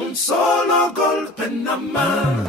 un solo golpe nada más.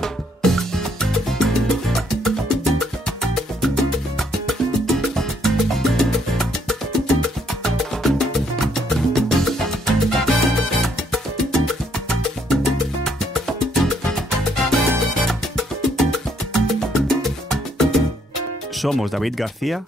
Somos David García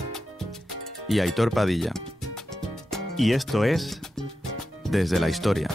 y Aitor Padilla, y esto es desde la historia.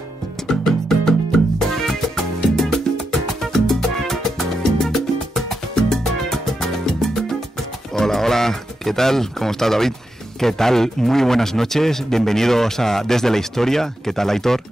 ¿Qué tal? ¿Cómo estás, David? ¿Qué tal? Muy buenas noches, bienvenidos a Desde la Historia. ¿Qué tal, Aitor?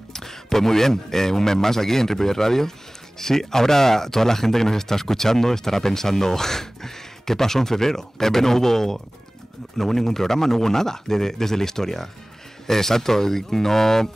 Pues muy bien, eh, un mes más aquí en Ripollet Radio. Sí, ahora toda la gente que nos está escuchando estará pensando, ¿qué pasó en febrero? ¿Por qué no hubo, no hubo ningún programa, no hubo nada de- de- desde la historia? Exacto, no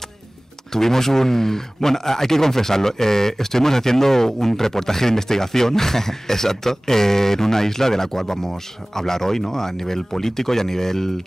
tuvimos un Bueno, hay que confesarlo, eh, estuvimos haciendo un reportaje de investigación exacto. eh, en una isla de la cual vamos a hablar hoy, ¿no? A nivel político y a nivel,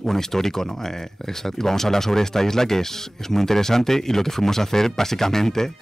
bueno, histórico, ¿no? Eh, Exacto. Y vamos a hablar sobre esta isla que es, es muy interesante y lo que fuimos a hacer, básicamente,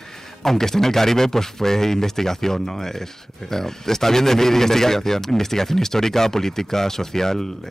aunque esté en el Caribe, pues fue investigación, ¿no? Es, Claro, está bien decir investiga- investigación. Investigación histórica, política, social. eh,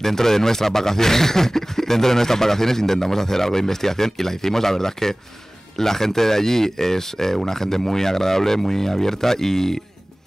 dentro de nuestras vacaciones, dentro de nuestras vacaciones intentamos hacer algo de investigación y la hicimos. La verdad es que la gente de allí es eh, una gente muy agradable, muy abierta y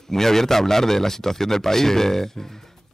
muy abierta a hablar de la situación del país, Sí, de, sí.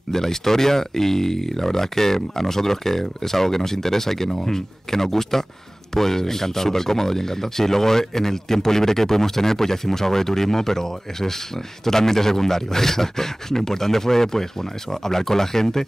de la historia y la verdad es que a nosotros que es algo que nos interesa y que nos, Mm. que nos gusta, pues Encantado, súper sí. cómodo y encantado. Sí, luego en el tiempo libre que pudimos tener, pues ya hicimos algo de turismo, pero eso es totalmente secundario. Lo importante fue, pues, bueno, eso, hablar con la gente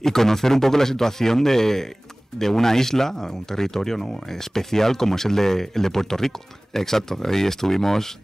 y conocer un poco la situación de, de una isla, un territorio ¿no? especial como es el de, el de Puerto Rico. Exacto, ahí estuvimos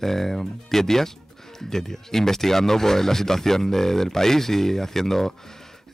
10 días Diez días. investigando pues, la situación de- del país y haciendo,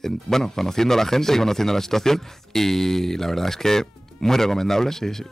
en- bueno, conociendo a la gente y conociendo la situación y la verdad es que muy recomendable Sí, sí.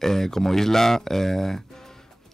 eh, como isla, eh,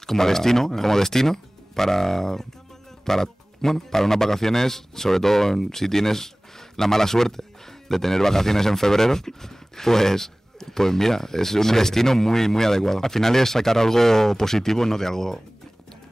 Como para- destino. como destino para, para, bueno, para unas vacaciones, sobre todo en- si tienes la mala suerte de tener vacaciones en febrero, pues, pues mira, es un Sí. destino muy, muy adecuado. Al final es sacar algo positivo, no de algo,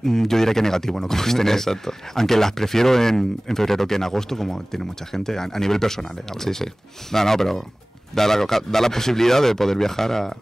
mm, yo diría que negativo, ¿no? Como es tener- Exacto. Aunque las prefiero en, en febrero que en agosto, como tiene mucha gente, a, a nivel personal. ¿eh? Hablo. Sí, sí. No, no, pero da la, da la posibilidad de poder viajar a,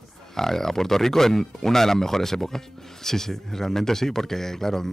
Puerto Rico en una de las mejores épocas. Sí, sí, realmente sí, porque claro,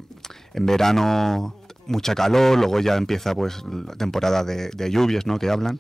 en- verano mucha calor, luego ya empieza pues la temporada de, de lluvias, ¿no? Que hablan.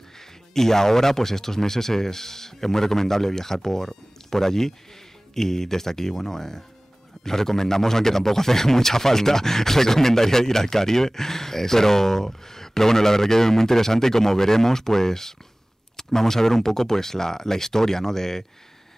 Y ahora, pues estos meses es, es muy recomendable viajar por, por allí. Y desde aquí, bueno, eh, lo recomendamos, aunque tampoco hace mucha falta. Recomendaría ir al Caribe. Exacto. Pero, pero bueno, la verdad que es muy interesante y como veremos, pues vamos a ver un poco pues la, la historia ¿no? de,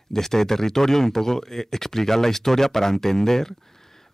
de este territorio y un poco eh, explicar la historia para entender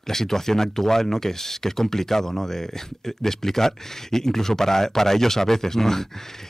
la situación actual, ¿no? que, es, que es complicado ¿no? de, de explicar, e incluso para, para ellos a veces. ¿no? Mm.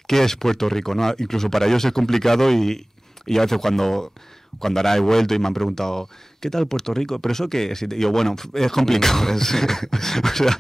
¿Qué es Puerto Rico? ¿no? Incluso para ellos es complicado y, y a veces cuando, cuando ahora he vuelto y me han preguntado, ¿qué tal Puerto Rico? ¿Pero eso qué es? Y yo, bueno, es complicado. Sí. o sea,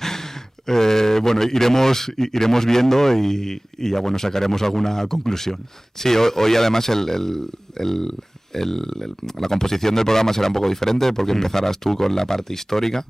eh, bueno, iremos, iremos viendo y, y ya bueno, sacaremos alguna conclusión. Sí, hoy, hoy además el, el- el- el- el- la composición del programa será un poco diferente porque Mm. empezarás tú con la parte histórica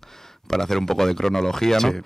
para hacer un poco de cronología, ¿no? Sí.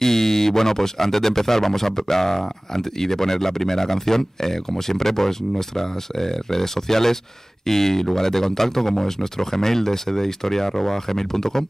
Y bueno, pues antes de empezar vamos a, a- y de poner la primera canción, eh, como siempre, pues nuestras eh, redes sociales y lugares de contacto, como es nuestro Gmail, dsdhistoria.gmail.com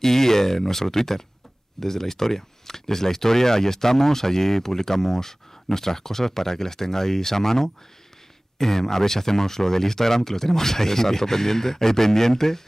y eh, nuestro Twitter, desde la historia. Desde la historia, allí estamos, allí publicamos nuestras cosas para que las tengáis a mano. Eh, a ver si hacemos lo del Instagram, que lo tenemos ahí, Exacto, pendiente. ahí pendiente.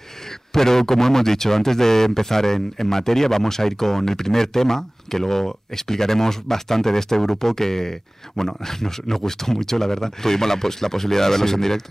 Pero como hemos dicho, antes de empezar en, en materia, vamos a ir con el primer tema, que luego explicaremos bastante de este grupo que, bueno, nos, nos gustó mucho, la verdad. Tuvimos la, pos- la posibilidad de verlos Sí. en directo.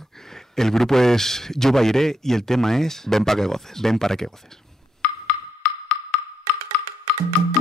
El grupo es Yo Bairé y el tema es Ven para que goces. Ven para que goces. Y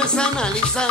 analizar.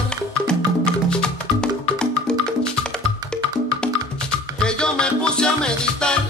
Que yo me puse a meditar,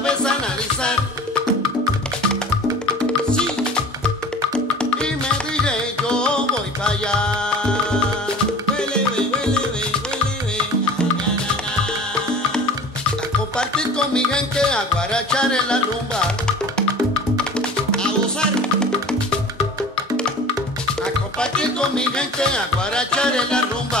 a guarachar en la rumba.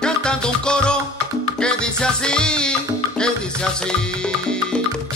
Cantando un coro que dice así, que dice así.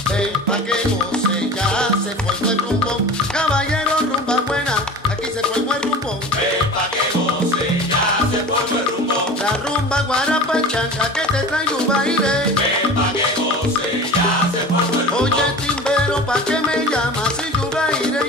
Ven pa' que goce, ya se formó el rumbo. Caballero, rumba buena, aquí se formó el rumbo. Ven pa' que goce, ya se formó el rumbo. La rumba guarapachanca que te trae un baile. Ven pa' que goce, ya se formó el rumbo. Oye, timbero, ¿pa' qué me llamas si tu baile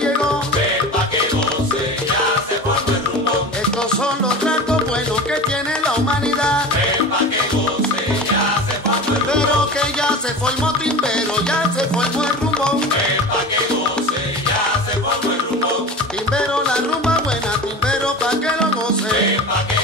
se formó timbero, ya se formó el rumbo. Ven pa' que goce, ya se formó el rumbo. Timbero, la rumba buena, timbero, pa' que lo goce. Ven pa' que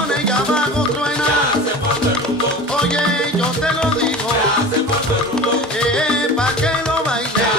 Arriba pone y abajo truena. Ya. Oye, yo te lo digo. Ya. Eh, pa' que lo. Ya.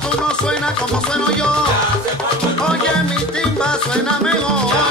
Tú no suenas como sueno yo. Ya. Oye, mi timba suena mejor. Ya.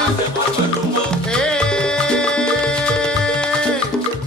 Eh,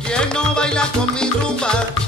¿quién no baila con mi rumba?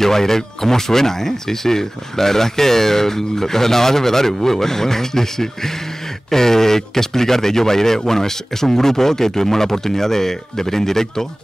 Yo iré. ¿Cómo suena, eh? Sí, sí. La verdad es que nada más empezar y muy bueno, bueno. Sí, sí. Eh, ¿Qué explicar de Yo Bairé? Bueno, es, es un grupo que tuvimos la oportunidad de, de ver en directo.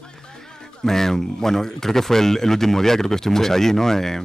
Eh, bueno, creo que fue el, el último día, creo que estuvimos Sí. allí, ¿no? Eh,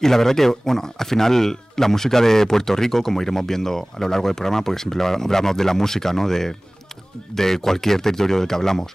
y la verdad que, bueno, al final la música de Puerto Rico, como iremos viendo a lo largo del programa, porque siempre hablamos de la música, ¿no? De, de cualquier territorio del que hablamos.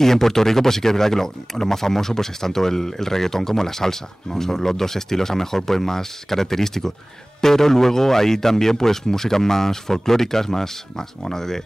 Y en Puerto Rico, pues sí que es verdad que lo, lo más famoso pues es tanto el, el reggaetón como la salsa, ¿no? Son los dos estilos a lo mejor pues más característicos. Pero luego hay también pues músicas más folclóricas, más, más bueno, de,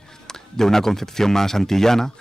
de una concepción más antillana.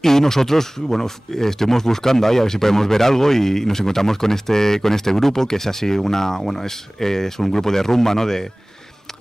Y nosotros, bueno, estuvimos buscando ahí a ver si podemos ver algo y nos encontramos con este, con este grupo, que es así una, bueno, es, es un grupo de rumba, ¿no? De,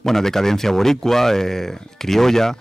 bueno, de cadencia boricua, eh, criolla,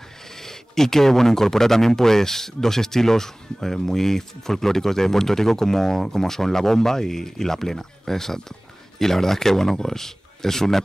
y que, bueno, incorpora también, pues, dos estilos eh, muy folclóricos de Puerto Rico como, como son la bomba y, y la plena. Exacto. Y la verdad es que, bueno, pues es una...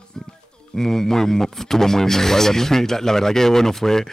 Muy, muy, muy- estuvo muy, muy guay. Sí, la, la verdad que, bueno, fue...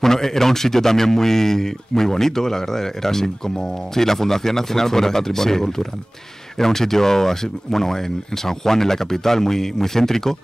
Bueno, e- era un sitio también muy, muy bonito, la verdad, era así Mm. como... Sí, la Fundación Nacional Fue- por el Patrimonio sí. Cultural. Era un sitio, así, bueno, en, en San Juan, en la capital, muy, muy céntrico.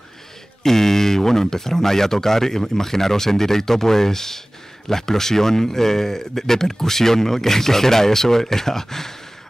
Y bueno, empezaron ahí a tocar. im- Imaginaros en directo, pues, la explosión eh, de, de percusión, ¿no? Que, que era eso. Era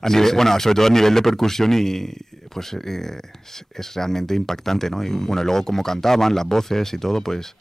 a Sí, nivel, sí. Bueno, sobre todo a nivel de percusión y pues eh, es, es realmente impactante, ¿no? Y bueno, luego cómo cantaban, las voces y todo, pues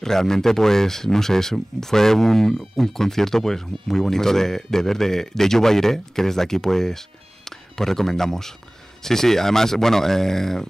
realmente, pues, no sé, fue un, un concierto, pues, muy bonito sí. de, de ver de, de Yuba Iré, que desde aquí, pues, pues recomendamos. Sí, sí, además, bueno, eh,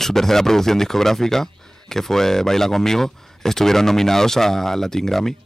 su tercera producción discográfica, que fue Baila conmigo, estuvieron nominados a Latin Grammy,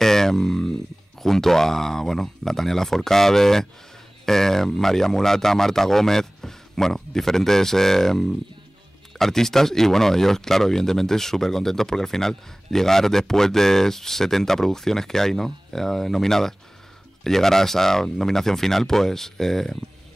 em, junto a, bueno, Natania Laforcade, eh, María Mulata, Marta Gómez, bueno, diferentes em, artistas y bueno, ellos, claro, evidentemente súper contentos porque al final llegar después de 70 producciones que hay, ¿no? Eh, nominadas, llegar a esa nominación final, pues eh,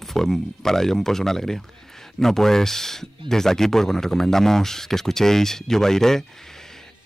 fue para ellos pues una alegría. No, pues desde aquí, pues bueno, recomendamos que escuchéis Yuba Iré.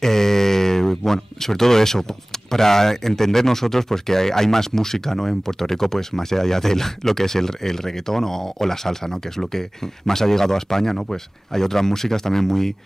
Eh, bueno, sobre todo eso, para entender nosotros pues que hay, hay más música ¿no? en Puerto Rico, pues más allá de lo que es el, el reggaetón o, o la salsa, ¿no? que es lo que más ha llegado a España, ¿no? Pues hay otras músicas también muy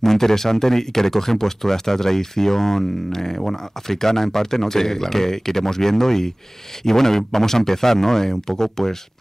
muy interesantes y que recogen pues toda esta tradición eh, bueno africana en parte no Sí, que, claro. que- que iremos viendo y, y bueno vamos a empezar no Eh, un poco pues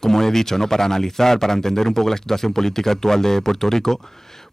como he dicho, ¿no? para analizar, para entender un poco la situación política actual de Puerto Rico,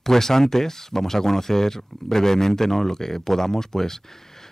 pues antes vamos a conocer brevemente, ¿no? lo que podamos, pues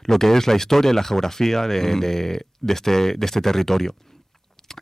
lo que es la historia y la geografía de, de- de este, de este territorio.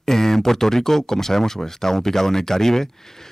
En Puerto Rico, como sabemos, pues, está ubicado en el Caribe.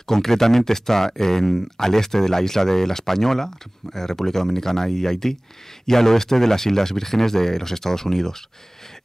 Concretamente está en, al este de la isla de La Española, eh, República Dominicana y Haití, y al oeste de las Islas Vírgenes de los Estados Unidos.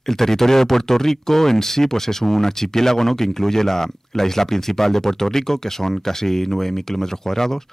El territorio de Puerto Rico en sí pues, es un archipiélago ¿no? que incluye la, la isla principal de Puerto Rico, que son casi 9.000 kilómetros cuadrados.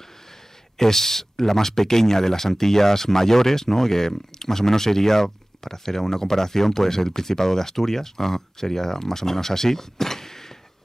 Es la más pequeña de las Antillas mayores, ¿no? que más o menos sería, para hacer una comparación, pues el Principado de Asturias Ajá. sería más o menos así.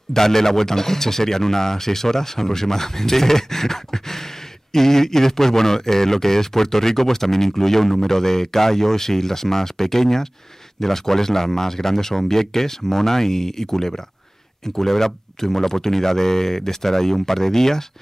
Darle la vuelta en coche serían unas seis horas aproximadamente. y, y después, bueno, eh, lo que es Puerto Rico, pues también incluye un número de cayos y islas más pequeñas, de las cuales las más grandes son Vieques, Mona y, y Culebra. En Culebra tuvimos la oportunidad de, de estar ahí un par de días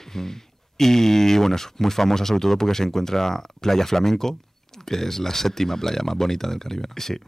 y bueno, es muy famosa sobre todo porque se encuentra Playa Flamenco, que es la séptima playa más bonita del Caribe. ¿no? sí,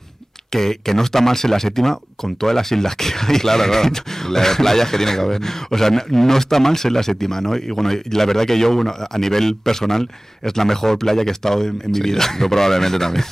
que, que no está mal ser la séptima con todas las islas que hay. Claro, claro. Las playas que tiene que haber. O sea, no, no está mal ser la séptima, ¿no? Y bueno, la verdad que yo, bueno, a nivel personal, es la mejor playa que he estado en, en mi Sí, vida. Yo probablemente también.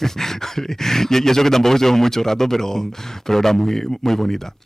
y, y eso que tampoco estuve mucho rato, pero, pero era muy, muy bonita.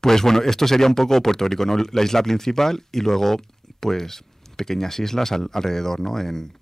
Pues bueno, esto sería un poco Puerto Rico, ¿no? La isla principal y luego, pues, pequeñas islas al- alrededor, ¿no? En,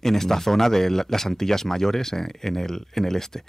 en esta zona de la- las Antillas Mayores, en, en el, en el este.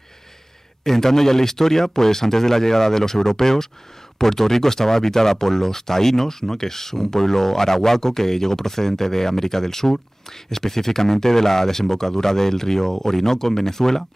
Entrando ya en la historia, pues antes de la llegada de los europeos, Puerto Rico estaba habitada por los taínos, ¿no? que es un pueblo arahuaco que llegó procedente de América del Sur, específicamente de la desembocadura del río Orinoco en Venezuela.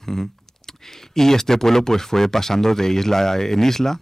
Y este pueblo pues fue pasando de isla en isla,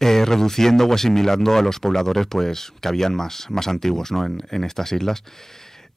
eh, reduciendo o asimilando a los pobladores pues que habían más, más antiguos ¿no? en, en estas islas.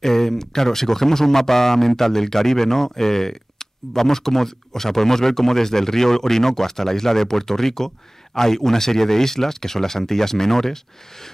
Eh, claro, si cogemos un mapa mental del Caribe, ¿no? Eh, vamos como, o sea, podemos ver cómo desde el río Orinoco hasta la isla de Puerto Rico hay una serie de islas, que son las Antillas Menores,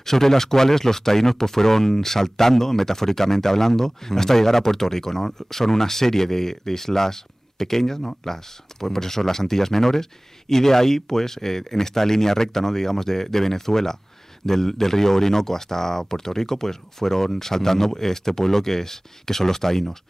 sobre las cuales los taínos pues fueron saltando, metafóricamente hablando, hasta llegar a Puerto Rico, ¿no? Son una serie de, de islas pequeñas, ¿no? Las, pues, por eso son las Antillas Menores, y de ahí, pues, eh, en esta línea recta, ¿no? Digamos, de, de Venezuela, del, del río Orinoco hasta Puerto Rico, pues fueron saltando este pueblo que, es, que son los taínos.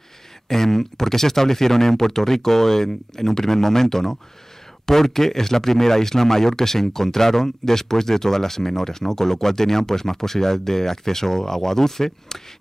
Em, ¿Por qué se establecieron en Puerto Rico en, en un primer momento, no? Porque es la primera isla mayor que se encontraron después de todas las menores, ¿no? Con lo cual tenían pues más posibilidades de acceso a agua dulce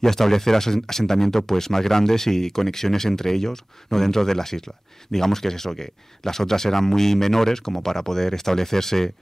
y a establecer asen- asentamientos pues más grandes y conexiones entre ellos, no dentro de las islas. Digamos que es eso, que las otras eran muy menores como para poder establecerse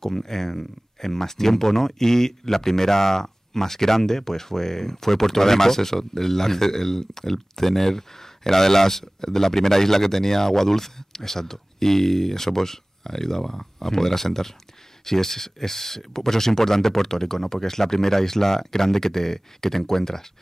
con- en, en más tiempo, ¿no? Y la primera más grande, pues fue, fue Puerto Además, Rico. eso, el, acce- el- el tener. Era de las de la primera isla que tenía agua dulce Exacto. y eso, pues, ayudaba a poder asentarse. Sí, es, es, por eso es importante Puerto Rico, ¿no? Porque es la primera isla grande que te, que te encuentras.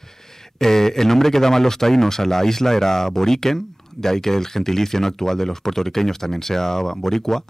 Eh, el nombre que daban los taínos a la isla era Boriquen, de ahí que el gentilicio no actual de los puertorriqueños también sea boricua.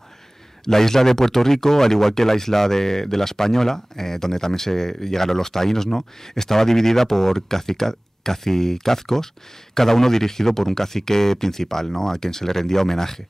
La isla de Puerto Rico, al igual que la isla de, de la Española, eh, donde también se llegaron los taínos, ¿no? estaba dividida por cacica- cacicazgos, cada uno dirigido por un cacique principal, ¿no? a quien se le rendía homenaje.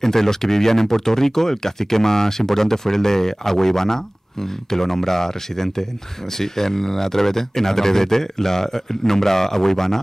Entre los que vivían en Puerto Rico, el cacique más importante fue el de Agüeybaná, Ujú. que lo nombra residente en, Sí, en Atrévete. en Atrévete, la, eh, nombra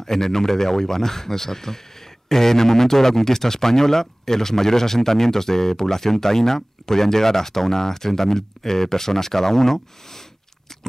en el nombre de. Exacto. En el momento de la conquista española, eh, los mayores asentamientos de población taína podían llegar hasta unas 30.000 eh, personas cada uno.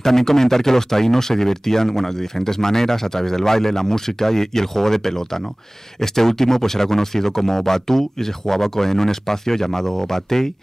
También comentar que los taínos se divertían bueno, de diferentes maneras, a través del baile, la música y, y el juego de pelota. ¿no? Este último pues, era conocido como batú y se jugaba en un espacio llamado batey,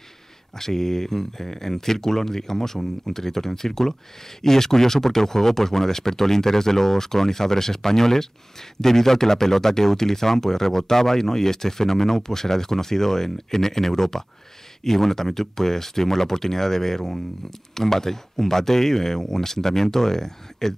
así Mm. eh, en círculo, digamos, un, un territorio en círculo. Y es curioso porque el juego pues, bueno, despertó el interés de los colonizadores españoles debido a que la pelota que utilizaban pues, rebotaba y, ¿no? y este fenómeno pues, era desconocido en, en- en Europa. Y bueno, también tu- pues, tuvimos la oportunidad de ver un, Un batey. un batey, eh, un asentamiento eh,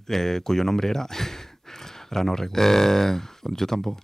eh, cuyo nombre era, ahora no recuerdo, Eh, yo tampoco.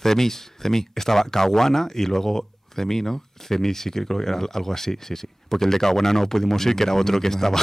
Cemis, Cemí. estaba Caguana y luego Cemí, ¿no? Cemi, sí creo que era algo así, sí, sí. Porque el de Caguana no pudimos ir, que era otro que estaba,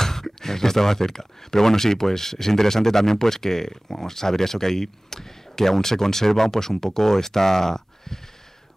que estaba cerca. Pero bueno, sí, pues es interesante también pues que vamos, saber eso que ahí, que aún se conserva pues un poco esta,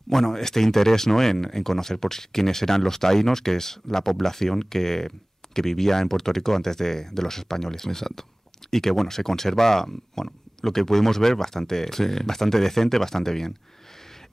bueno, este interés ¿no? en, en conocer pues, quiénes eran los taínos, que es la población que, que vivía en Puerto Rico antes de, de los españoles. Exacto. Y que bueno, se conserva, bueno, lo que pudimos ver bastante, Sí. bastante decente, bastante bien.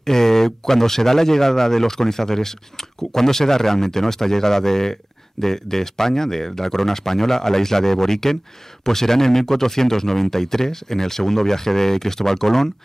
Eh, cuando se da la llegada de los colonizadores, cu- ¿cuándo se da realmente ¿no? esta llegada de, de- de España, de, de la corona española, a la isla de Boriquen? Pues será en el 1493, en el segundo viaje de Cristóbal Colón,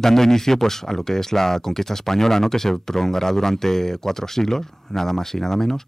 dando inicio pues, a lo que es la conquista española, ¿no? que se prolongará durante cuatro siglos, nada más y nada menos.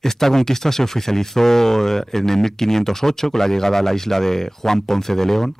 Esta conquista se oficializó eh, en el 1508 con la llegada a la isla de Juan Ponce de León,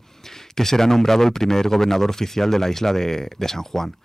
que será nombrado el primer gobernador oficial de la isla de, San Juan.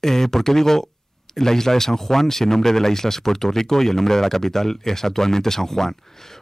Eh, ¿Por qué digo la isla de San Juan si el nombre de la isla es Puerto Rico y el nombre de la capital es actualmente San Juan?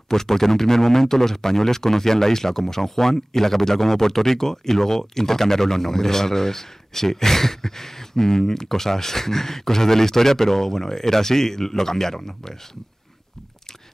Pues porque en un primer momento los españoles conocían la isla como San Juan y la capital como Puerto Rico y luego intercambiaron los nombres. Al revés. Sí, Mm, cosas, cosas de la historia, pero bueno, era así, lo cambiaron, ¿no? Pues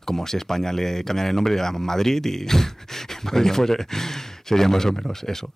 como si España le cambiara el nombre, le llaman Madrid y Madrid sería más o menos eso.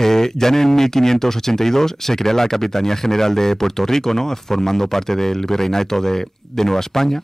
Eh, ya en el 1582 se crea la Capitanía General de Puerto Rico, ¿no? formando parte del Virreinato de, de Nueva España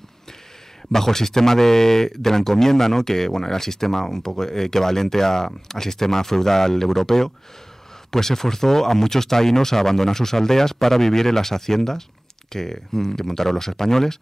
bajo el sistema de, de la encomienda, ¿no? que bueno, era el sistema un poco equivalente a- al sistema feudal europeo, pues se forzó a muchos taínos a abandonar sus aldeas para vivir en las haciendas que, Mm. que montaron los españoles.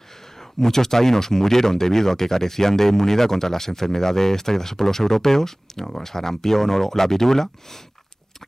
Muchos taínos murieron debido a que carecían de inmunidad contra las enfermedades traídas por los europeos, ¿no? como el sarampión o la viruela,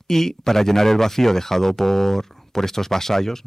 y para llenar el vacío dejado por, por estos vasallos,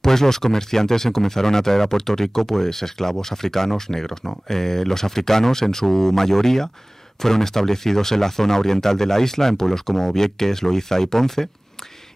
pues los comerciantes comenzaron a traer a Puerto Rico pues esclavos africanos negros. ¿no? Eh, los africanos, en su mayoría, fueron establecidos en la zona oriental de la isla, en pueblos como Vieques, Loíza y Ponce,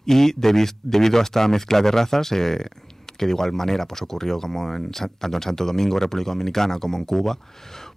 y debi- debido a esta mezcla de razas, eh, que de igual manera pues ocurrió como en, tanto en Santo Domingo, República Dominicana, como en Cuba,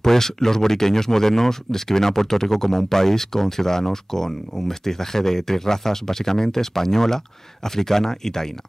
pues los boriqueños modernos describen a Puerto Rico como un país con ciudadanos con un mestizaje de tres razas, básicamente, española, africana y taína.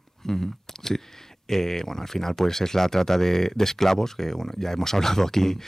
Sí. Eh, bueno, al final pues es la trata de, de esclavos, que bueno, ya hemos hablado aquí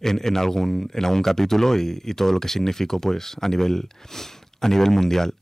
en, en algún, en algún capítulo y, y todo lo que significó pues a nivel, a nivel mundial.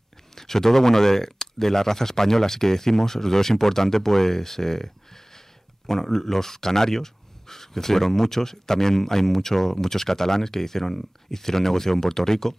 Sobre todo, bueno, de, de la raza española, así que decimos, sobre todo es importante pues, eh, bueno, los canarios, que Sí. fueron muchos, también hay mucho, muchos catalanes que hicieron, hicieron negocio en Puerto Rico,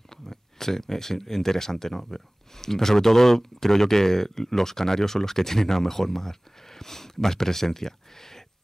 Sí. es in- interesante, ¿no? Pero, Mm. pero sobre todo creo yo que los canarios son los que tienen a lo mejor más, más presencia.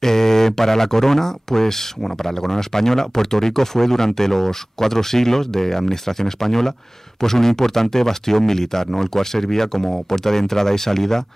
Eh, para la corona, pues, bueno, para la corona española, Puerto Rico fue durante los cuatro siglos de administración española, pues un importante bastión militar, ¿no? El cual servía como puerta de entrada y salida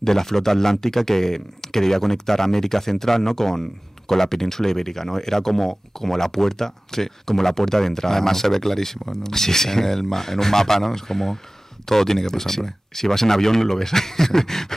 de la flota atlántica que, que debía conectar América Central, ¿no? Con, con la península ibérica, ¿no? Era como, como la puerta, Sí. como la puerta de entrada. Además ¿no? se ve clarísimo ¿no? Sí, sí. En, el ma- en un mapa, ¿no? Es como todo tiene que pasar Sí, por ahí. si vas en avión lo ves.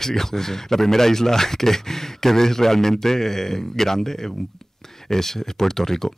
Sí. La primera isla que, que ves realmente eh, Mm. grande eh, es Puerto Rico.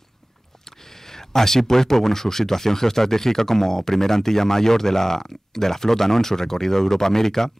Así pues, pues bueno, su situación geoestratégica como primera Antilla mayor de la, de la flota, ¿no? En su recorrido Europa-América,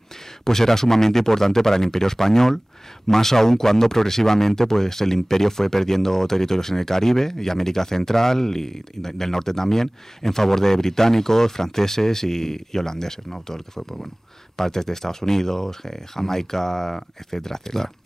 pues era sumamente importante para el Imperio español, más aún cuando progresivamente, pues el Imperio fue perdiendo territorios en el Caribe y América Central y, y del norte también, en favor de británicos, franceses y, y holandeses, ¿no? Todo lo que fue, pues bueno, partes de Estados Unidos, eh, Jamaica, etcétera, etcétera. Claro.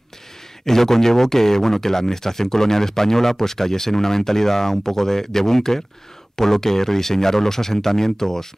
Ello conllevó que, bueno, que la administración colonial española pues cayese en una mentalidad un poco de, búnker, por lo que rediseñaron los asentamientos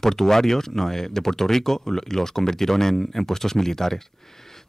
portuarios eh, de Puerto Rico y los convirtieron en, puestos militares.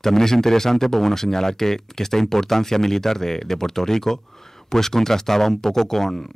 También es interesante pues, bueno, señalar que, esta importancia militar de, Puerto Rico pues contrastaba un poco con,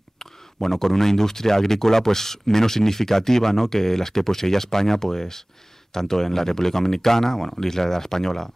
bueno, con una industria agrícola pues menos significativa ¿no? que las que poseía España pues tanto en la República Dominicana, bueno, la isla de la Española.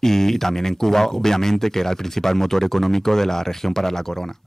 Y, y también en Cuba, obviamente, que era el principal motor económico de la región para la corona.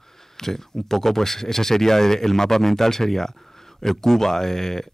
Sí. Un poco, pues, ese sería el, el mapa mental, sería eh, Cuba, eh,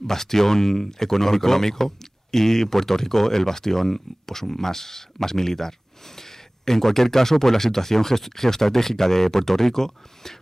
bastión económico, Económico. y Puerto Rico, el bastión pues, más, más militar. En cualquier caso, pues la situación geoestratégica de Puerto Rico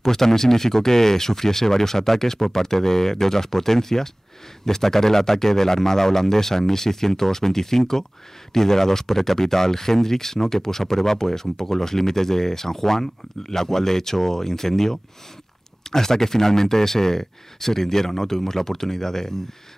pues también significó que sufriese varios ataques por parte de, de otras potencias. Destacar el ataque de la Armada holandesa en 1625, liderados por el capitán Hendricks, ¿no? que puso a prueba pues un poco los límites de San Juan, la cual de hecho incendió hasta que finalmente se, se rindieron, ¿no? Tuvimos la oportunidad de,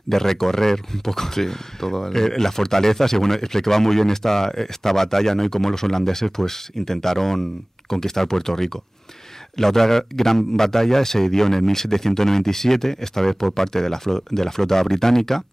de recorrer un poco Sí, todo el- eh, las fortalezas y bueno, explicaba muy bien esta, esta batalla, ¿no? Y cómo los holandeses pues intentaron conquistar Puerto Rico. La otra gran batalla se dio en el 1797, esta vez por parte de la, de la flota británica,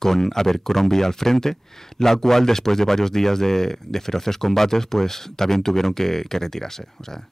con Abercrombie al frente, la cual después de varios días de, de feroces combates, pues también tuvieron que, que retirarse. O sea,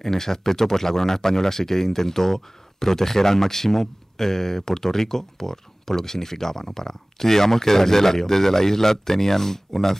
en ese aspecto, pues la corona española sí que intentó proteger al máximo eh, Puerto Rico por, por lo que significaba, ¿no? Para, Sí, digamos que desde la, desde la isla tenían una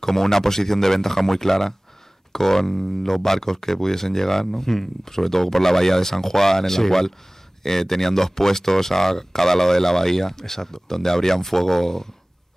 como una posición de ventaja muy clara con los barcos que pudiesen llegar, ¿no? Hmm. Sobre todo por la bahía de San Juan, en Sí. la cual eh, tenían dos puestos a cada lado de la bahía, Exacto. donde abrían fuego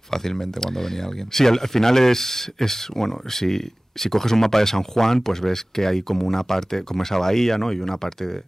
fácilmente cuando venía alguien. Sí, al, al final es, es bueno, si, si coges un mapa de San Juan, pues ves que hay como una parte, como esa bahía, ¿no? Y una parte de,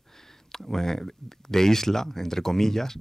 eh, de isla, entre comillas.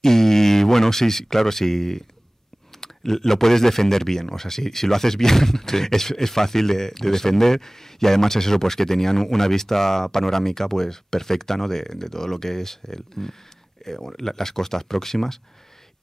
Y bueno, sí, sí, claro, si lo puedes defender bien, o sea, si, si lo haces bien, Sí. es, es fácil de, de defender y además es eso, pues que tenían una vista panorámica pues perfecta, ¿no? De, de todo lo que es el, eh, la- las costas próximas.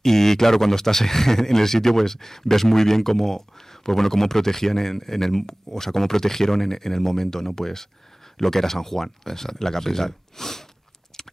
Y claro, cuando estás en el sitio, pues ves muy bien cómo, pues bueno, cómo protegían en, en el, o sea, cómo protegieron en, en el momento, ¿no? Pues lo que era San Juan, Exacto, la sí, capital.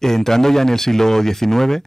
Entrando ya en el siglo XIX,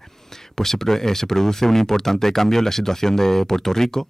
pues se, eh, se produce un importante cambio en la situación de Puerto Rico,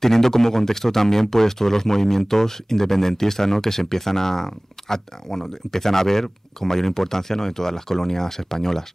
teniendo como contexto también pues todos los movimientos independentistas ¿no? que se empiezan a, a- bueno, empiezan a ver con mayor importancia ¿no? en todas las colonias españolas.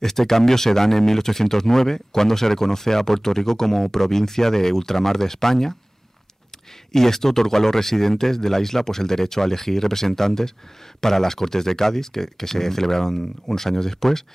Este cambio se da en 1809, cuando se reconoce a Puerto Rico como provincia de ultramar de España, y esto otorgó a los residentes de la isla pues el derecho a elegir representantes para las Cortes de Cádiz, que, que se celebraron unos años después.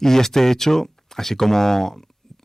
Y este hecho, así como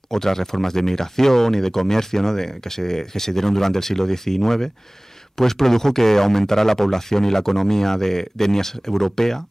otras reformas de migración y de comercio ¿no? que, se, que se dieron durante el siglo XIX, pues produjo que aumentara la población y la economía de, de etnia europea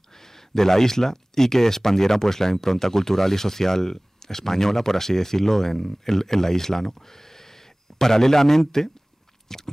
de la isla y que expandiera pues la impronta cultural y social española, por así decirlo, en, en- en la isla. ¿no? Paralelamente,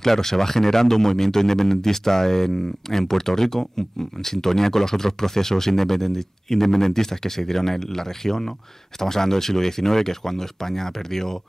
claro, se va generando un movimiento independentista en, en Puerto Rico, en sintonía con los otros procesos independentistas que se dieron en la región. ¿no? Estamos hablando del siglo XIX, que es cuando España perdió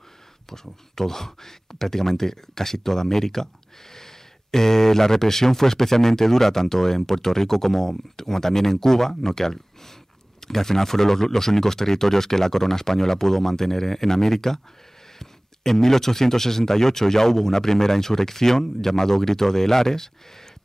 pues, todo, prácticamente casi toda América. Eh, la represión fue especialmente dura tanto en Puerto Rico como, como también en Cuba, ¿no? que, al, que al final fueron los, únicos territorios que la corona española pudo mantener en, en América. En 1868 ya hubo una primera insurrección llamado Grito de Lares,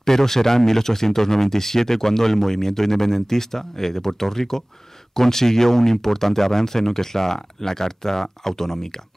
pero será en 1897 cuando el movimiento independentista eh, de Puerto Rico consiguió un importante avance, ¿no? que es la, la Carta Autonómica.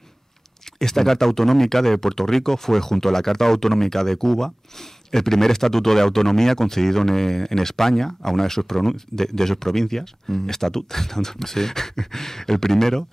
Esta Carta Autonómica de Puerto Rico fue, junto a la Carta Autonómica de Cuba, el primer estatuto de autonomía concedido en, eh, en España a una de sus, de, de sus provincias. Ujú. Estatut, Sí. el primero.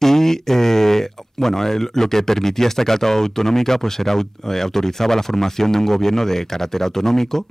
Y eh, bueno, el- lo que permitía esta carta autonómica pues era eh, autorizaba la formación de un gobierno de carácter autonómico.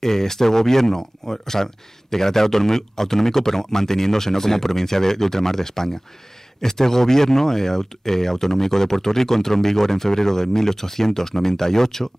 Eh, este gobierno, o o sea, de carácter autonómico, autonómico, pero manteniéndose no como Sí. provincia de, de ultramar de España. Este gobierno eh, aut- autonómico de PuertoCo entró en vigor en febrero de 1898,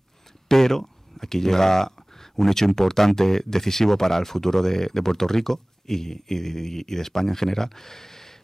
pero aquí llega un hecho importante, decisivo para el futuro de, de Puerto Rico y, y- y de España en general.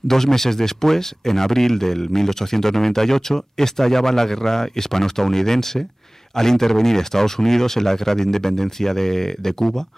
Dos meses después, en abril del 1898, estallaba la guerra hispano-estadounidense al intervenir Estados Unidos en la guerra de independencia de, Cuba,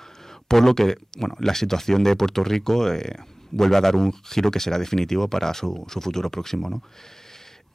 por lo que bueno, la situación de Puerto Rico eh, vuelve a dar un giro que será definitivo para su, su futuro próximo.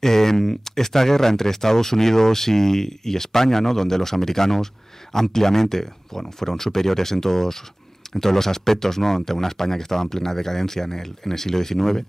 Eh, esta guerra entre Estados Unidos y, y España, ¿no? donde los americanos ampliamente bueno, fueron superiores en todos, en todos los aspectos, ¿no? ante una España que estaba en plena decadencia en el, en el siglo XIX.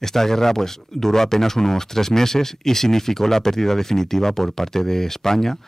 Esta guerra pues, duró apenas unos tres meses y significó la pérdida definitiva por parte de España,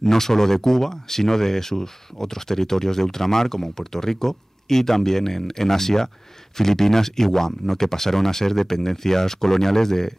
no solo de Cuba, sino de sus otros territorios de ultramar, como Puerto Rico, y también en, en Asia, Filipinas y Guam, ¿no? que pasaron a ser dependencias coloniales de,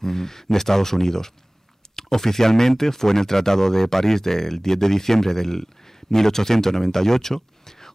de Estados Unidos. Oficialmente fue en el Tratado de París del 10 de diciembre del 1898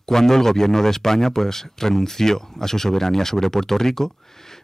cuando el gobierno de España pues renunció a su soberanía sobre Puerto Rico,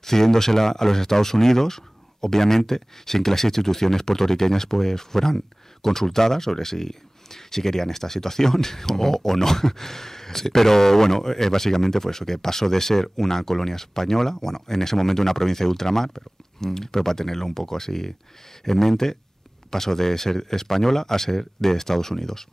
cediéndosela a los Estados Unidos, obviamente sin que las instituciones puertorriqueñas pues fueran consultadas sobre si, si querían esta situación o, o no. Sí. Pero bueno, básicamente fue eso, que pasó de ser una colonia española, bueno, en ese momento una provincia de ultramar, pero, pero para tenerlo un poco así en mente, pasó de ser española a ser de Estados Unidos.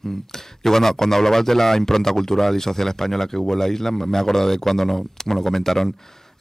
Yo cuando, hablabas de la impronta cultural y social española que hubo en la isla, me acordado de cuando nos, bueno, comentaron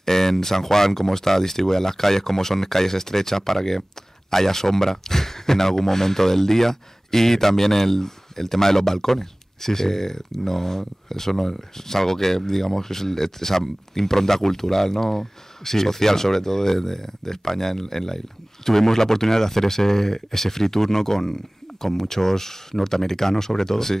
en San Juan cómo está distribuida las calles, cómo son calles estrechas para que haya sombra en algún momento del día y también el tema de los balcones. Sí, que No, eso no es algo que, digamos, es esa impronta cultural, ¿no? Sí, Social, claro. sobre todo, de, de- de España en, en la isla. Tuvimos la oportunidad de hacer ese, ese free tour ¿no? con, con muchos norteamericanos, sobre todo, Sí.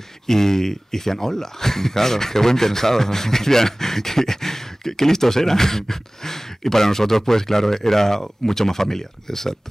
y, y decían, hola. Claro, qué buen pensado. Decían, ¿Qué, qué- qué listos eran. y para nosotros, pues claro, era mucho más familiar. Exacto.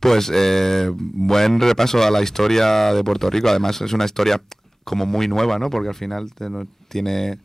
Pues eh, buen repaso a la historia de Puerto Rico. Además es una historia como muy nueva, ¿no? Porque al final te- no- tiene,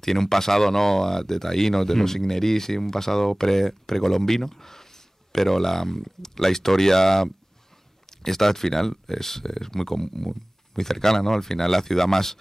tiene un pasado, ¿no? De taínos, de los Mm. ignerís y un pasado pre, precolombino. Pero la, la historia esta al final es, es muy, muy, muy cercana, ¿no? Al final la ciudad más...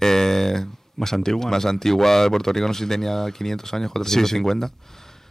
eh, Más antigua. más antigua de Puerto Rico, no sé si tenía 500 años, Sí, sí. 450.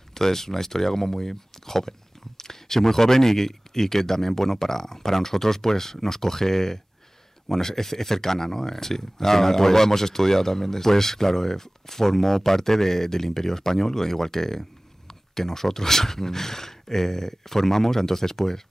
Entonces, una historia como muy joven. Sí, muy joven y, y que también, bueno, para, para nosotros, pues nos coge, bueno, es, cercana, ¿no? Eh, Sí, Ah, algo pues, hemos estudiado también de esto. pues claro, eh, formó parte de- del Imperio Español, igual que, que nosotros Mm. eh, formamos, entonces pues,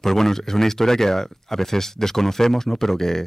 pues bueno, es una historia que a, a veces desconocemos, ¿no? Pero que,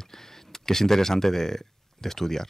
que es interesante de, de estudiar.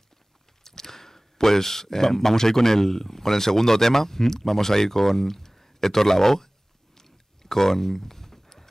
Pues Va- vamos a ir con el... con el segundo tema, ¿Mm? vamos a ir con Héctor Lavoe, con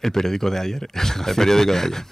El periódico de ayer. el periódico de ayer.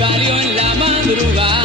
Salió en la madrugada,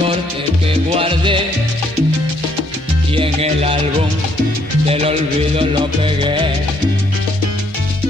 un recorte que guardé. Y en el álbum del olvido lo pegué.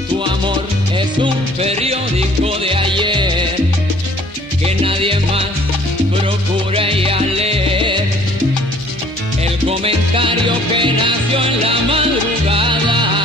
Tu amor es un periódico de ayer que nadie más procura y a leer. El comentario que nació en la madrugada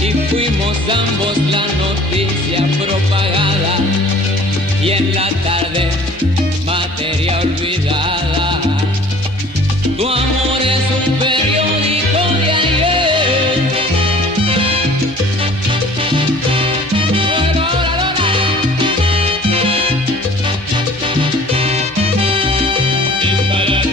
y fuimos ambos la noticia propagada. Y en la tarde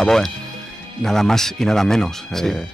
Héctor Lavoe. Nada más y nada menos. Sí. Eh,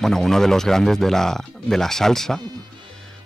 bueno, uno de los grandes de la, de la salsa.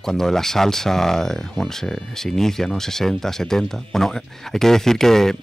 Cuando la salsa eh, bueno, se, se inicia, ¿no? 60, 70. Bueno, eh, hay que decir que,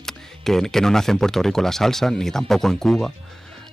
que- que no nace en Puerto Rico la salsa, ni tampoco en Cuba.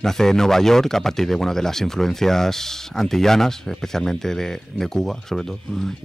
Nace en Nueva York a partir de, bueno, de las influencias antillanas, especialmente de, de Cuba, sobre todo,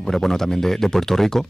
pero bueno, también de, de Puerto Rico.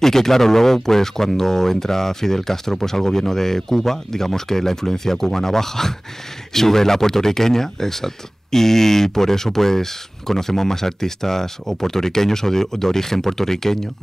Y que claro, luego pues cuando entra Fidel Castro pues al gobierno de Cuba, digamos que la influencia cubana baja, sube la puertorriqueña Exacto. y por eso pues conocemos más artistas o puertorriqueños o de, de origen puertorriqueño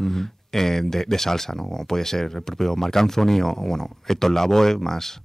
eh, de, de salsa, ¿no? Como puede ser el propio Marc Anthony o bueno, Héctor Lavoe, más,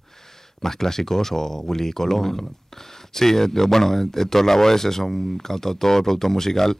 más clásicos, o Willy Colón. Sí, eh, bueno, eh, Héctor Lavoe es eso, un cantautor, productor musical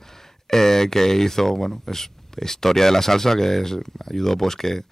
eh, que hizo, bueno, es historia de la salsa, que es- ayudó pues que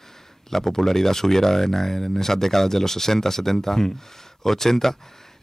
la popularidad subiera en, en esas décadas de los 60, 70, Mm. 80.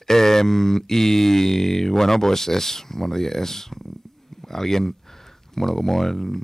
Eh, y bueno, pues es, bueno, es alguien, bueno, como el-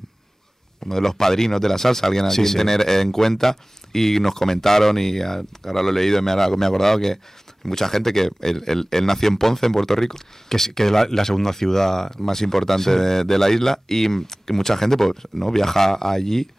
uno de los padrinos de la salsa, alguien a Sí, quien sí. tener en cuenta. Y nos comentaron, y ahora lo he leído y me, ha- me he acordado que mucha gente que él, él- él nació en Ponce, en Puerto Rico, Que es, que es la, la segunda ciudad más importante Sí. de, de la isla, y que mucha gente pues no viaja allí,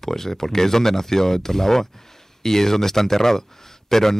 pues eh, porque Mm. es donde nació Héctor Lavoe y es donde está enterrado. Pero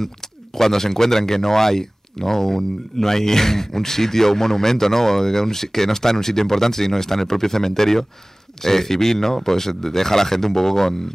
cuando se encuentran que no hay ¿no? un, no hay un sitio, un monumento, ¿no? Que un si- que no está en un sitio importante, sino está en el propio cementerio eh, civil, ¿no? Pues deja a la gente un poco con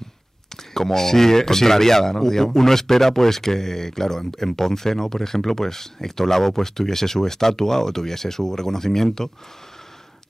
como Sí, eh, sí. ¿no? Digamos. Uno espera pues que, claro, en, en Ponce, ¿no? Por ejemplo, pues Héctor Lavoe pues tuviese su estatua o tuviese su reconocimiento,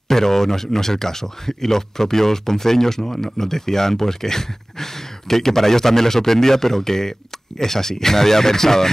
pero no es, no es el caso. Y los propios ponceños, ¿no? No- Nos decían pues que, que, que para ellos también les sorprendía, pero que es así. Nadie ha pensado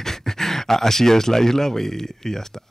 así es la isla y, y ya está.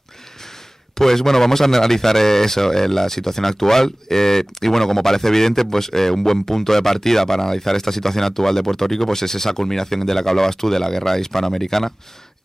Pues bueno, vamos a analizar eh, eso, eh, la situación actual. eh, y bueno, como parece evidente, pues un buen punto de partida para analizar esta situación actual de Puerto Rico, pues es esa culminación de la que hablabas tú, de la guerra hispanoamericana,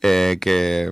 que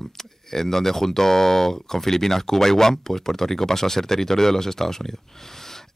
en donde junto con Filipinas, Cuba y Guam, pues Puerto Rico pasó a ser territorio de los Estados Unidos.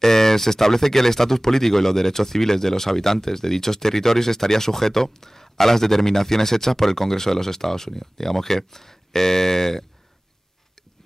Se establece que el estatus político y los derechos civiles de los habitantes de dichos territorios estaría sujeto a las determinaciones hechas por el Congreso de los Estados Unidos. Digamos que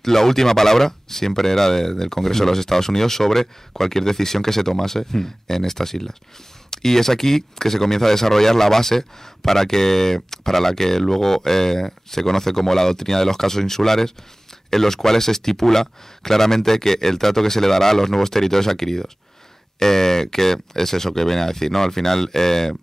la última palabra siempre era de- del Congreso de los Estados Unidos sobre cualquier decisión que se tomase Hmm. en estas islas. Y es aquí que se comienza a desarrollar la base para, que, para la que luego eh, se conoce como la doctrina de los casos insulares, en los cuales se estipula claramente que el trato que se le dará a los nuevos territorios adquiridos. Eh, que es eso que viene a decir, ¿no? Al final, eh,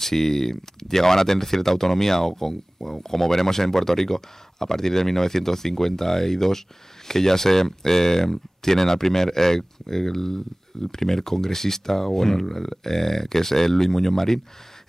si llegaban a tener cierta autonomía, o, con- o como veremos en Puerto Rico, a partir de 1952, que ya se eh, tienen al primer eh, el, el primer congresista, bueno, Mm. el- eh, que es el Luis Muñoz Marín,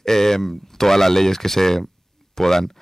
eh, todas las leyes que se puedan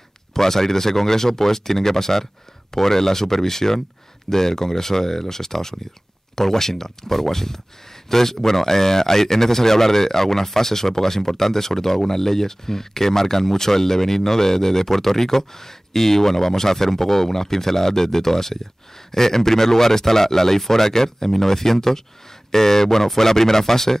pueda salir de ese congreso, pues tienen que pasar por eh, la supervisión del Congreso de los Estados Unidos Por Washington. por Washington. Entonces, bueno, eh, hay- es necesario hablar de algunas fases o épocas importantes, sobre todo algunas leyes Mm. que marcan mucho el devenir ¿no? de, de- de Puerto Rico. Y bueno, vamos a hacer un poco unas pinceladas de, de todas ellas. Eh, en primer lugar está la, la ley Foraker en 1900. Eh, bueno, fue la primera fase.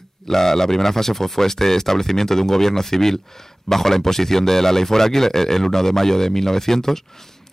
La, la primera fase fue, fue este establecimiento de un gobierno civil bajo la imposición de la ley Foraker el, el 1 de mayo de 1900.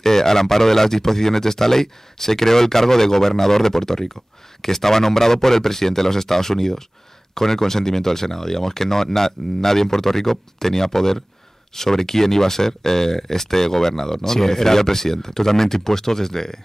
Eh, al amparo de las disposiciones de esta ley, se creó el cargo de gobernador de Puerto Rico, que estaba nombrado por el presidente de los Estados Unidos, con el consentimiento del Senado. Digamos que no na- nadie en Puerto Rico tenía poder sobre quién iba a ser eh, este gobernador, ¿no? Sí, Lo era el presidente. Totalmente impuesto desde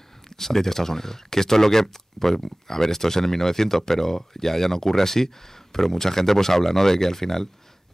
Estados Unidos. Que esto es lo que, pues, a ver, esto es en el 1900, pero ya, ya no ocurre así, pero mucha gente pues habla, ¿no? De que al final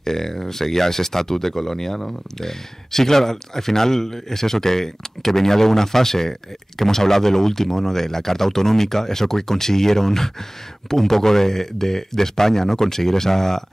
eh, seguía ese estatus de colonia, ¿no? De- Sí, claro, al, al final es eso que, que venía de una fase eh, que hemos hablado de lo último, ¿no? De la Carta Autonómica, eso que consiguieron un poco de, de- de España, ¿no? Conseguir esa,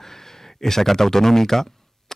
esa Carta Autonómica.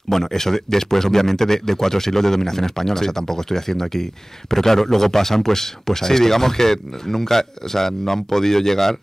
Bueno, eso de- después, obviamente, de, de cuatro siglos de dominación española. Sí. O sea, tampoco estoy haciendo aquí. Pero claro, luego pasan, pues, pues a Sí, esto. digamos que nunca, o sea, no han podido llegar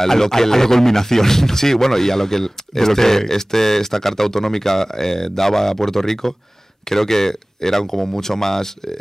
a, a, lo que a- a le- la culminación. Sí, bueno, y a lo que, este, lo que- este- esta carta autonómica eh, daba a Puerto Rico, creo que era como mucho más, eh,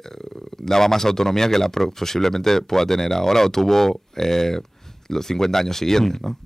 daba más autonomía que la posiblemente pueda tener ahora o tuvo eh, los 50 años siguientes, Mm. ¿no?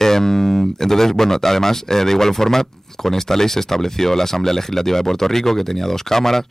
Em, entonces, bueno, además, eh, de igual forma, con esta ley se estableció la Asamblea Legislativa de Puerto Rico, que tenía dos cámaras,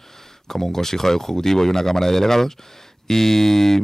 como un consejo ejecutivo y una cámara de delegados. Y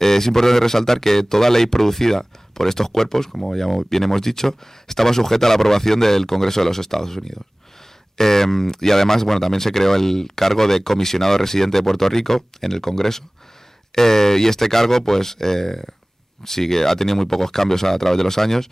es importante resaltar que toda ley producida por estos cuerpos, como ya bien hemos dicho, estaba sujeta a la aprobación del Congreso de los Estados Unidos. Eh, y además, bueno, también se creó el cargo de comisionado residente de Puerto Rico en el Congreso. Eh, y este cargo, pues, eh, sigue, ha tenido muy pocos cambios a, través de los años.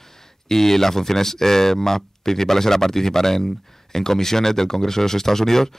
Y las funciones eh, más principales era participar en, comisiones del Congreso de los Estados Unidos,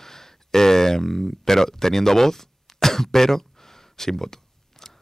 eh, pero teniendo voz, pero sin voto.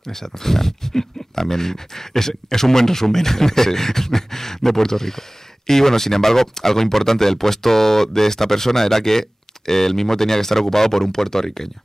Exacto. También Es, es un buen resumen Sí. de Puerto Rico. Y bueno, sin embargo, algo importante del puesto de esta persona era que el mismo tenía que estar ocupado por un puertorriqueño.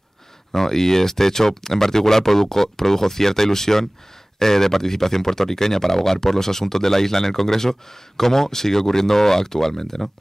¿no? Y este hecho en particular produjo, produjo cierta ilusión eh, de participación puertorriqueña para abogar por los asuntos de la isla en el Congreso, como sigue ocurriendo actualmente. ¿no?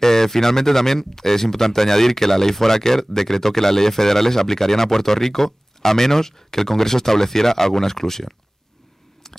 Eh, finalmente también es importante añadir que la ley Foraker decretó que las leyes federales aplicarían a Puerto Rico a menos que el Congreso estableciera alguna exclusión.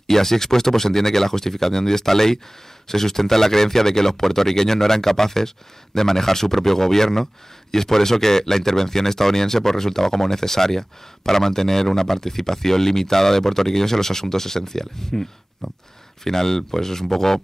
Y así expuesto, pues se entiende que la justificación de esta ley se sustenta en la creencia de que los puertorriqueños no eran capaces de manejar su propio gobierno y es por eso que la intervención estadounidense pues resultaba como necesaria para mantener una participación limitada de puertorriqueños en los asuntos esenciales. Hmm. ¿no? Al final, pues es un poco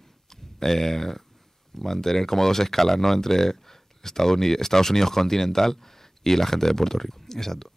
eh, mantener como dos escalas, ¿no? Entre Estados Unidos, Estados Unidos continental y la gente de Puerto Rico. Exacto.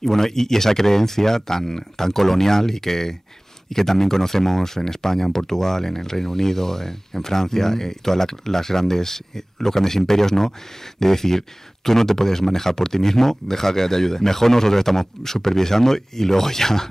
Y bueno, y, y esa creencia tan, tan colonial y que, y que también conocemos en España, en Portugal, en el Reino Unido, en, en Francia, Mm. eh, y todas la- las grandes, eh, los grandes imperios, ¿no? De decir, tú no te puedes manejar por ti mismo, Deja que te ayude. mejor nosotros estamos supervisando y luego ya.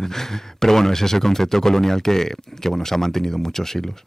Pero bueno, es ese concepto colonial que, que bueno, se ha mantenido muchos siglos.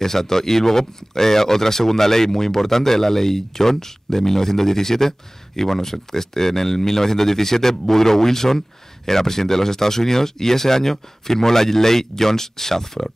Exacto. Y luego, eh, otra segunda ley muy importante es la ley Jones de 1917. Y bueno, este, en el 1917 Woodrow Wilson era presidente de los Estados Unidos y ese año firmó la ley Jones-Shadford.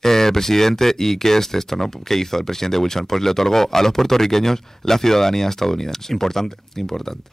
El presidente, ¿y qué es esto? No? ¿Qué hizo el presidente Wilson? Pues le otorgó a los puertorriqueños la ciudadanía estadounidense. Importante. Importante.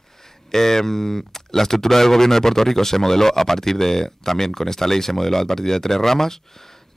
Em, la estructura del gobierno de Puerto Rico se modeló a partir de, también con esta ley se modeló a partir de tres ramas,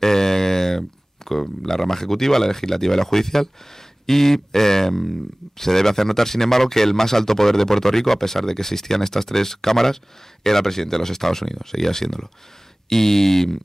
eh, con la rama ejecutiva, la legislativa y la judicial, y em, se debe hacer notar, sin embargo, que el más alto poder de Puerto Rico, a pesar de que existían estas tres cámaras, era el presidente de los Estados Unidos, seguía siéndolo. Y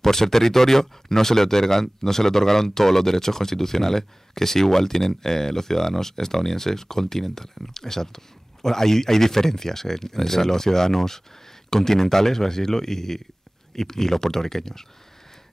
por ser territorio, no se le otorgan, no se le otorgaron todos los derechos constitucionales que sí igual tienen eh, los ciudadanos estadounidenses continentales. ¿no? Exacto. Bueno, hay, hay diferencias eh, entre Exacto. los ciudadanos continentales, por decirlo, y, y- y los puertorriqueños.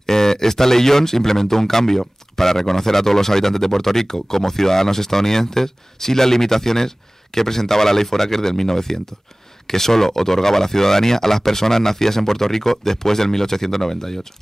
Eh, esta ley Jones implementó un cambio para reconocer a todos los habitantes de Puerto Rico como ciudadanos estadounidenses sin las limitaciones que presentaba la ley Foraker del 1900, que solo otorgaba la ciudadanía a las personas nacidas en Puerto Rico después del 1898.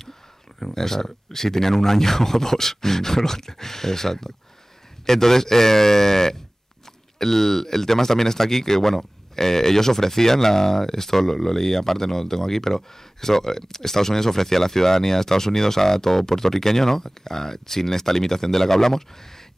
O sea, si tenían un año o dos. Mm. Exacto. Entonces, eh, el, el tema también está aquí que, bueno, eh, ellos ofrecían, la, esto lo, lo leí aparte, no lo tengo aquí, pero eso, eh, Estados Unidos ofrecía la ciudadanía de Estados Unidos a todo puertorriqueño, ¿no? A- sin esta limitación de la que hablamos,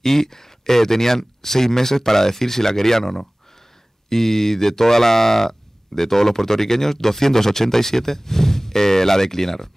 y eh, tenían seis meses para decir si la querían o no. Y de toda la de todos los puertorriqueños, 287 eh, la declinaron.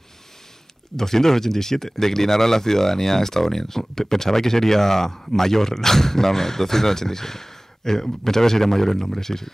287. Declinaron la ciudadanía estadounidense. Pensaba que sería mayor. No, no, 287. Eh, Pensaba que sería mayor el nombre, sí, sí.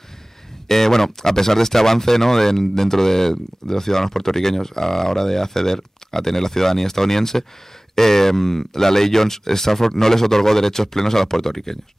Eh, bueno, a pesar de este avance ¿no? de- dentro de, los ciudadanos puertorriqueños a la hora de acceder a tener la ciudadanía estadounidense, eh, la ley Jones Stafford no les otorgó derechos plenos a los puertorriqueños.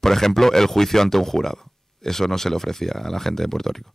Por ejemplo, el juicio ante un jurado. Eso no se le ofrecía a la gente de Puerto Rico.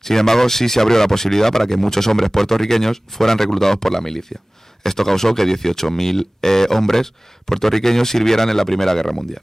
Sin embargo, sí se abrió la posibilidad para que muchos hombres puertorriqueños fueran reclutados por la milicia. Esto causó que 18.000 eh, hombres puertorriqueños sirvieran en la Primera Guerra Mundial.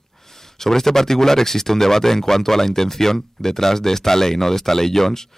Sobre este particular existe un debate en cuanto a la intención detrás de esta ley, no de esta ley Jones,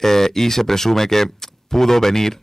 eh, y se presume que pudo venir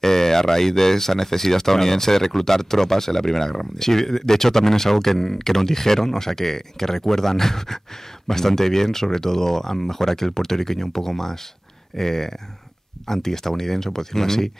eh, a raíz de esa necesidad estadounidense de reclutar tropas en la Primera Guerra Mundial. Sí, de hecho también es algo que, que nos dijeron, o sea, que, que recuerdan bastante bien, sobre todo a lo mejor aquel puertorriqueño un poco más eh, anti-estadounidense, por decirlo Ujú. así,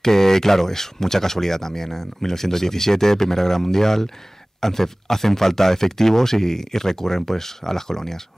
que claro, es mucha casualidad también. En 1917, Primera Guerra Mundial, hacen falta efectivos y, y recurren pues a las colonias.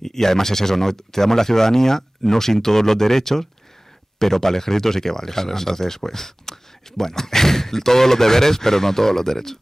Y, y además es eso, ¿no? Te damos la ciudadanía, no sin todos los derechos, pero para el ejército sí que vale. Claro. Entonces, pues, bueno. todos los deberes, pero no todos los derechos.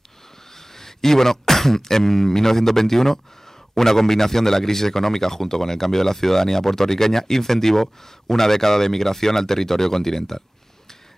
Y bueno, en 1921 Una combinación de la crisis económica junto con el cambio de la ciudadanía puertorriqueña incentivó una década de migración al territorio continental.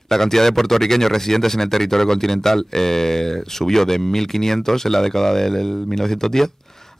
La cantidad de puertorriqueños residentes en el territorio continental eh, subió de 1.500 en la década del 1910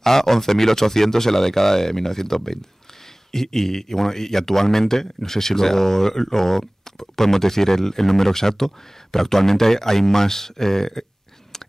a 11.800 en la década de 1920. Y, y- y bueno, y, actualmente, no sé si O sea- luego lo- podemos decir el, el número exacto, pero actualmente hay, hay más eh,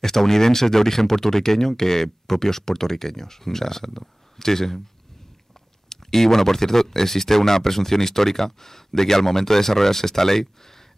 estadounidenses de origen puertorriqueño que propios puertorriqueños. O sea, Exacto. Sí. sí. Y bueno, por cierto, existe una presunción histórica de que al momento de desarrollarse esta ley,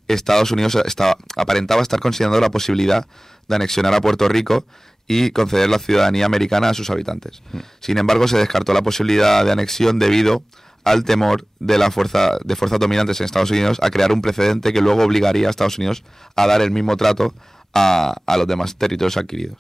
Estados Unidos estaba, aparentaba estar considerando la posibilidad de anexionar a Puerto Rico y conceder la ciudadanía americana a sus habitantes. Sin embargo, se descartó la posibilidad de anexión debido al temor de la fuerza de fuerzas dominantes en Estados Unidos a crear un precedente que luego obligaría a Estados Unidos a dar el mismo trato a, a los demás territorios adquiridos.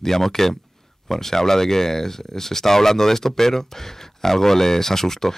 Digamos que, bueno, se habla de que se estaba hablando de esto, pero algo les asustó,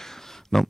¿no?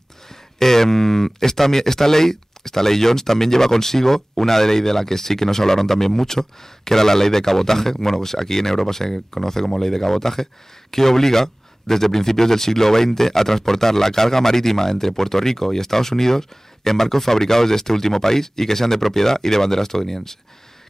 Em, esta, esta ley, esta ley Jones, también lleva consigo una ley de la que sí que nos hablaron también mucho, que era la ley de cabotaje. Bueno, pues aquí en Europa se conoce como ley de cabotaje, que obliga desde principios del siglo XX a transportar la carga marítima entre Puerto Rico y Estados Unidos en barcos fabricados de este último país y que sean de propiedad y de bandera estadounidense.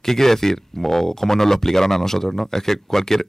¿Qué quiere decir? O como nos lo explicaron a nosotros, ¿no? Es que cualquier...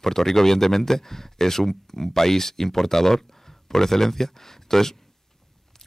Puerto Rico, evidentemente, es un, un país importador por excelencia. Entonces,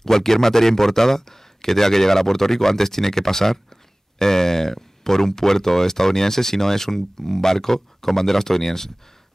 cualquier materia importada que tenga que llegar a Puerto Rico antes tiene que pasar eh, por un puerto estadounidense si no es un, barco con bandera estadounidense.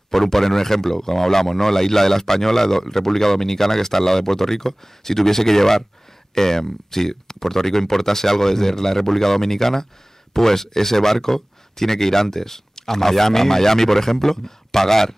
Por un, poner un ejemplo, como hablamos, ¿no? La isla de la Española, Do- República Dominicana, que está al lado de Puerto Rico, si tuviese que llevar, eh, si Puerto Rico importase algo desde la República Dominicana, pues ese barco tiene que ir antes A Miami. a Miami, por ejemplo, pagar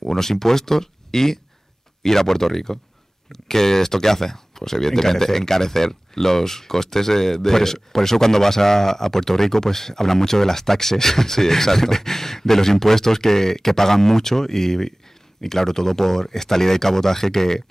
unos impuestos y ir a Puerto Rico. ¿Qué esto qué hace? Pues evidentemente Encarecer. encarecer, los costes de... de- Por eso, por eso cuando vas a, a Puerto Rico, pues hablan mucho de las taxes. Sí, exacto. de, de los impuestos que, que pagan mucho y, y claro, todo por esta ley de cabotaje que,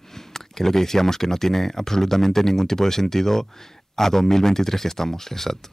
que lo que decíamos, que no tiene absolutamente ningún tipo de sentido a 2023 que estamos. Exacto.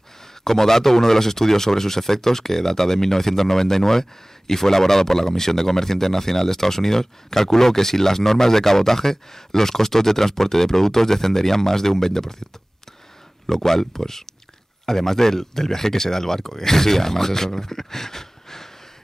Como dato, uno de los estudios sobre sus efectos, que data de 1999 y fue elaborado por la Comisión de Comercio Internacional de Estados Unidos, calculó que sin las normas de cabotaje, los costos de transporte de productos descenderían más de un 20%. Lo cual, pues, Además del, del viaje que se da el barco. Sí, además eso.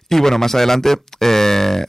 Y bueno, más adelante eh,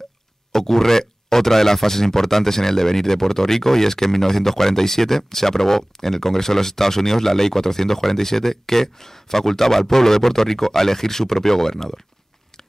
ocurre otra de las fases importantes en el devenir de Puerto Rico y es que en 1947 se aprobó en el Congreso de los Estados Unidos la Ley 447 que facultaba al pueblo de Puerto Rico a elegir su propio gobernador.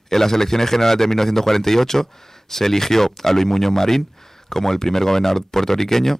En las elecciones generales de 1948 se eligió a Luis Muñoz Marín como el primer gobernador puertorriqueño,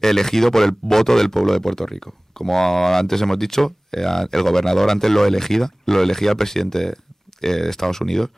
elegido por el voto del pueblo de Puerto Rico. Como antes hemos dicho, eh, el gobernador antes lo elegía, lo elegía el presidente eh, de Estados Unidos,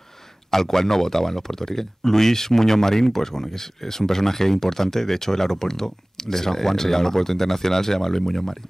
al cual no votaban los puertorriqueños. Luis Muñoz Marín, pues bueno, es, es un personaje importante. De hecho, el aeropuerto de Sí, San Juan el se llama. aeropuerto internacional se llama Luis Muñoz Marín.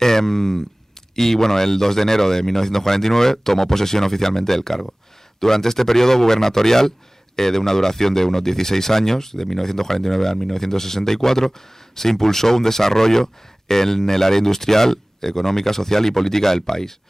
Em, y bueno, el 2 de enero de 1949 tomó posesión oficialmente del cargo. Durante este periodo gubernatorial, eh, de una duración de unos 16 años, de 1949 a 1964, se impulsó un desarrollo en el área industrial, económica, social y política del país.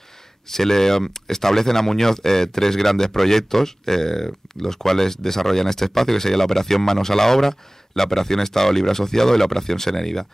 Se le em, establecen a Muñoz eh, tres grandes proyectos, eh, los cuales desarrollan este espacio, que sería la Operación Manos a la Obra, la Operación Estado Libre Asociado y la Operación Serenidad.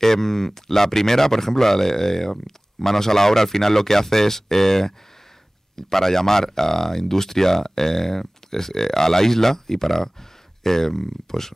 Em, la primera, por ejemplo, eh, Manos a la Obra, al final lo que hace es, eh, para llamar a industria a la isla y para em, pues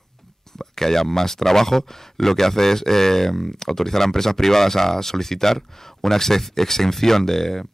que haya más trabajo, lo que hace es eh, autorizar a empresas privadas a solicitar una exe- exención de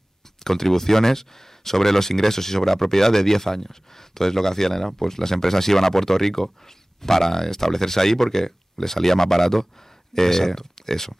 contribuciones sobre los ingresos y sobre la propiedad de 10 años. Entonces lo que hacían era, pues las empresas iban a Puerto Rico para establecerse ahí porque les salía más barato eh, eso.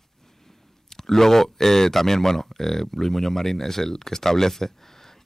Luego eh, también, bueno, eh, Luis Muñoz Marín es el que establece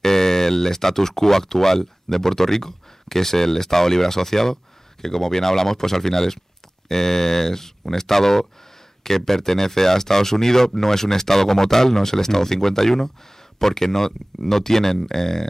eh, el status quo actual de Puerto Rico, que es el Estado Libre Asociado, que como bien hablamos, pues al final es, es un Estado que pertenece a Estados Unidos, no es un Estado como tal, no es el Estado 51, porque no, no tienen eh,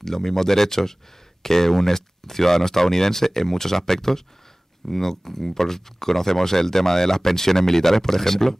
los mismos derechos que un est- ciudadano estadounidense en muchos aspectos. No, por- conocemos el tema de las pensiones militares, por ejemplo.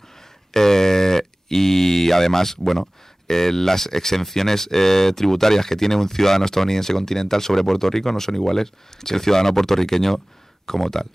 Eh, y además, bueno, eh, las exenciones eh, tributarias que tiene un ciudadano estadounidense continental sobre Puerto Rico no son iguales que el ciudadano puertorriqueño como tal.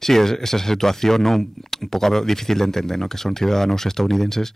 Sí, es, es esa situación ¿no? un poco difícil de entender, ¿no? que son ciudadanos estadounidenses,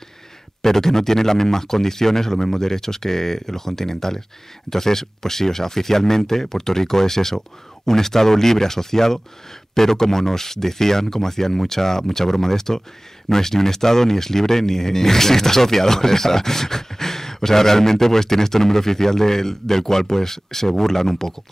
pero que no tienen las mismas condiciones o los mismos derechos que los continentales. Entonces, pues sí, o sea, oficialmente Puerto Rico es eso, un Estado libre asociado, pero como nos decían, como hacían mucha, mucha broma de esto, no es ni un Estado, ni es libre, ni, ni, es- ni está asociado. O sea, Exacto. o sea, realmente pues tiene este número oficial del, del cual pues se burlan un poco.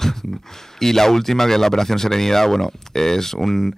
Y la última, que es la Operación Serenidad, bueno, es un...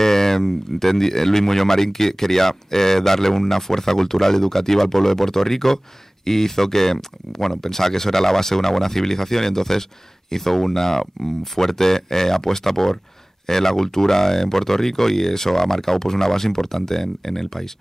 eh, entendi- eh, Luis Muñoz Marín quería eh, darle una fuerza cultural educativa al pueblo de Puerto Rico y hizo que, bueno, pensaba que eso era la base de una buena civilización y entonces hizo una mm, fuerte eh, apuesta por la cultura en Puerto Rico y eso ha marcado pues una base importante en, en el país.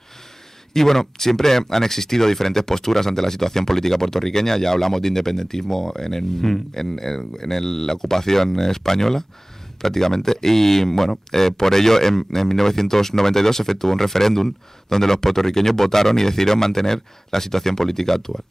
Y bueno, siempre han existido diferentes posturas ante la situación política puertorriqueña. Ya hablamos de independentismo en, el- Hmm. en- en- en el- la ocupación española, prácticamente. Y bueno, eh, por ello en, en 1992 se efectuó un referéndum donde los puertorriqueños votaron y decidieron mantener la situación política actual.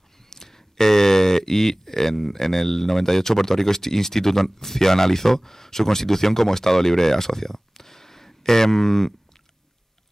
Eh, y en, en el 98 Puerto Rico insti- institucionalizó su constitución como Estado libre asociado. Em,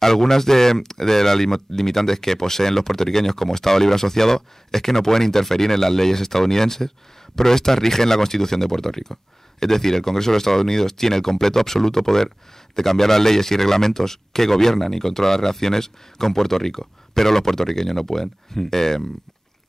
algunas de, de las limitantes que poseen los puertorriqueños como Estado libre asociado es que no pueden interferir en las leyes estadounidenses, pero estas rigen la Constitución de Puerto Rico. Es decir, el Congreso de los Estados Unidos tiene el completo absoluto poder de cambiar las leyes y reglamentos que gobiernan y controlan las relaciones con Puerto Rico, pero los puertorriqueños no pueden Hmm. em,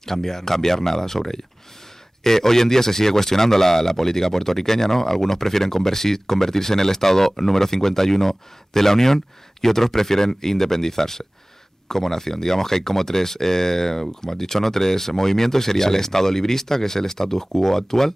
Cambiar. ¿no? cambiar nada sobre ello. Eh, hoy en día se sigue cuestionando la, la política puertorriqueña, ¿no? Algunos prefieren convertirse en el Estado número 51 de la Unión y otros prefieren independizarse como nación. Digamos que hay como tres, eh, como has dicho, ¿no? Tres movimientos. Sería Sí. el Estado librista, que es el status quo actual,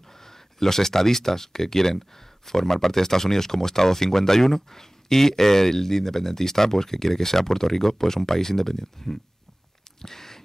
los estadistas, que quieren formar parte de Estados Unidos como Estado 51, y el independentista, pues que quiere que sea Puerto Rico pues un país independiente.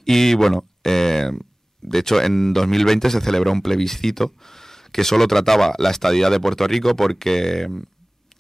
Y bueno, eh, de hecho en 2020 se celebró un plebiscito que solo trataba la estadidad de Puerto Rico porque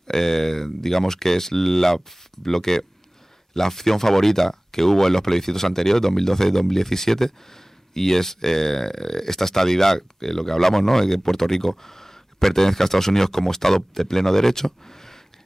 eh, digamos que es la, lo que la opción favorita que hubo en los plebiscitos anteriores, 2012 y 2017, y es eh, esta estadidad, que lo que hablamos, ¿no? Que Puerto Rico pertenezca a Estados Unidos como Estado de pleno derecho.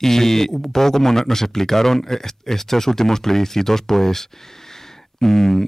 Y Sí, un poco como no- nos explicaron, eh, est- estos últimos plebiscitos, pues, mm,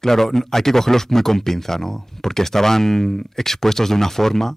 claro, hay que cogerlos muy con pinza, ¿no? Porque estaban expuestos de una forma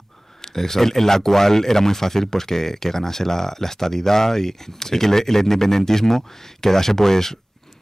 en, en la cual era muy fácil pues que, que ganase la, la estadidad y, Sí. y que el, el independentismo quedase pues,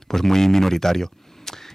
pues muy minoritario.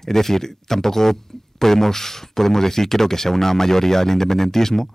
Es decir, tampoco podemos, podemos decir, creo que sea una mayoría el independentismo,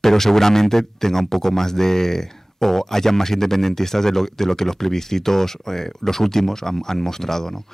pero seguramente tenga un poco más de o haya más independentistas de lo, de lo que los plebiscitos, eh, los últimos, han, mostrado, ¿no?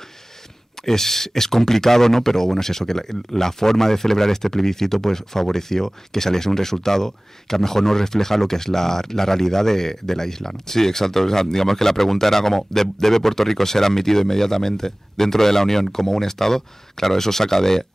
Es, es complicado, ¿no? Pero bueno, es eso, que la, forma de celebrar este plebiscito pues favoreció que saliese un resultado que a lo mejor no refleja lo que es la, la realidad de, la isla. Sí, exacto. Digamos que la pregunta era como, ¿de- ¿debe Puerto Rico ser admitido inmediatamente dentro de la Unión como un Estado? Claro, eso saca de...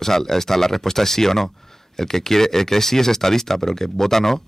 O sea, está, la respuesta es sí o no. El que quiere, el que sí es estadista, pero el que vota no,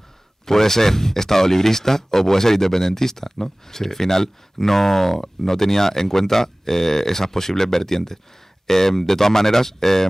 puede ser Estado librista o puede ser independentista, ¿no? Sí. Al final no, no tenía en cuenta eh, esas posibles vertientes. Eh, de todas maneras, eh,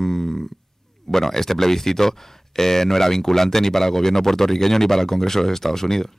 bueno, este plebiscito eh, no era vinculante ni para el gobierno puertorriqueño ni para el Congreso de los Estados Unidos,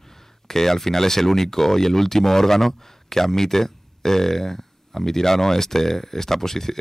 que al final es el único y el último órgano que admite, eh, admitirá ¿no? este, esta posición.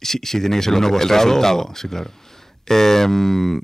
Si, si tiene que ser uno el resultado. o- sí, claro. Eh,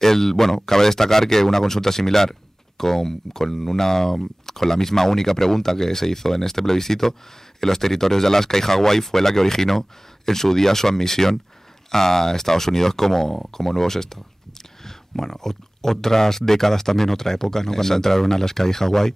el, bueno, cabe destacar que una consulta similar con, con una, con la misma única pregunta que se hizo en este plebiscito en los territorios de Alaska y Hawái fue la que originó en su día su admisión a Estados Unidos como, como nuevos estados. bueno, otras décadas también, otra época, ¿no? Cuando entraron a Alaska y Hawái.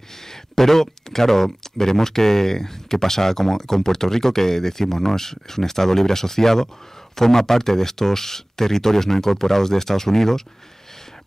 Pero, claro, veremos qué, qué pasa como, con Puerto Rico, que decimos, ¿no? Es, es un Estado libre asociado, forma parte de estos territorios no incorporados de Estados Unidos.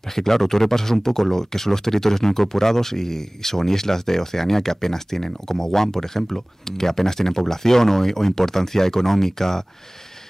Pero es que, claro, tú repasas un poco lo que son los territorios no incorporados y, y son islas de Oceanía que apenas tienen, o como Guam, por ejemplo, que apenas tienen población o, o importancia económica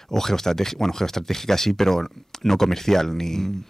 o geoestratégica, bueno, geoestratégica sí, pero no comercial, ni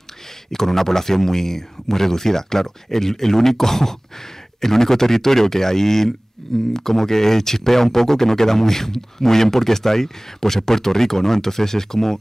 y con una población muy, muy reducida. Claro, el, el único el único territorio que ahí mm, como que chispea un poco, que no queda muy, muy bien porque está ahí, pues es Puerto Rico, ¿no? Entonces es como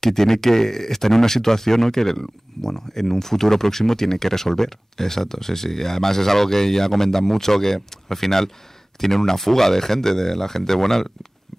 que tiene que estar en una situación, ¿no? Que, bueno, en un futuro próximo tiene que resolver. Exacto, sí, sí. Además es algo que ya comentan mucho, que al final tienen una fuga de gente, de la gente buena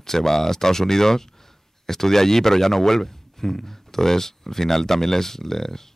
se va a Estados Unidos, estudia allí, pero ya no vuelve. Mm. Entonces, al final también les, les,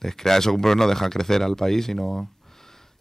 les crea eso, pero no deja crecer al país y no,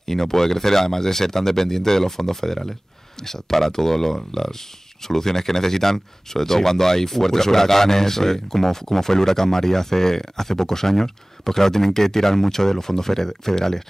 y no puede crecer, además de ser tan dependiente de los fondos federales Exacto. para todas las soluciones que necesitan, sobre todo Sí. cuando hay fuertes huracanes. eh, como, como fue el huracán María hace, hace pocos años, pues claro, tienen que tirar mucho de los fondos federales.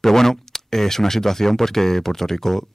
Pero bueno, es una situación pues que Puerto Rico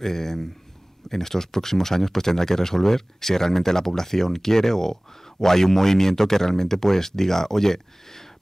eh, en estos próximos años pues tendrá que resolver si realmente la población quiere o, o hay un movimiento que realmente pues diga, oye,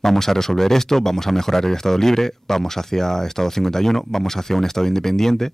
vamos a resolver esto, vamos a mejorar el Estado libre, vamos hacia Estado 51, vamos hacia un Estado independiente,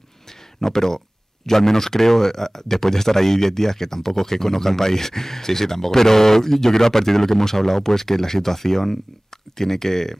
¿no? Pero yo al menos creo, eh, después de estar ahí 10 días, que tampoco es que conozca el país, Sí, sí, tampoco. pero yo creo a partir de lo que hemos hablado, pues que la situación tiene que,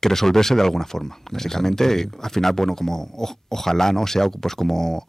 que resolverse de alguna forma. Básicamente, Exacto, al final, bueno, como o- ojalá no sea pues como,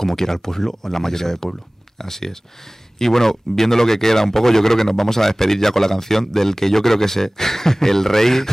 como quiera el pueblo, o la mayoría del pueblo. Así es. Y bueno, viendo lo que queda un poco, yo creo que nos vamos a despedir ya con la canción del que yo creo que es el rey,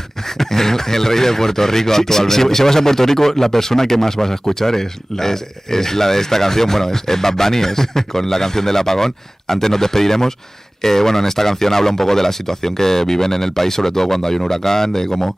el, el rey de Puerto Rico actualmente. si- si vas a Puerto Rico, la persona que más vas a escuchar es la, es, es la de esta canción, bueno, es, es Bad Bunny, es con la canción del apagón. Antes nos despediremos. Eh, bueno, en esta canción habla un poco de la situación que viven en el país, sobre todo cuando hay un huracán, de cómo,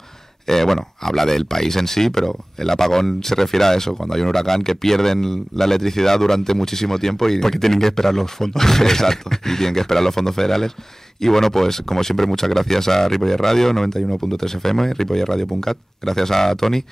eh, bueno, habla del país en sí, pero el apagón se refiere a eso, cuando hay un huracán que pierden la electricidad durante muchísimo tiempo y... porque tienen que esperar los fondos. Exacto, y tienen que esperar los fondos federales. Y bueno, pues como siempre, muchas gracias a Ripollet Radio, 91.3 FM, ripollerradio.cat, gracias a Tony.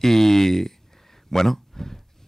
Y bueno,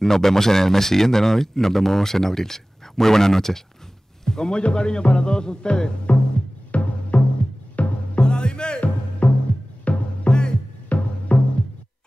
nos vemos en el mes siguiente, ¿no, David? Nos vemos en abril. sí. Muy buenas noches. Con mucho cariño para todos ustedes.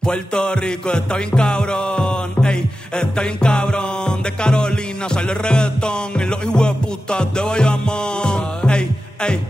Puerto Rico está bien cabrón, ey, está bien cabrón. De Carolina sale el reggaetón y los hijos de putas de Bayamón, ey, ey.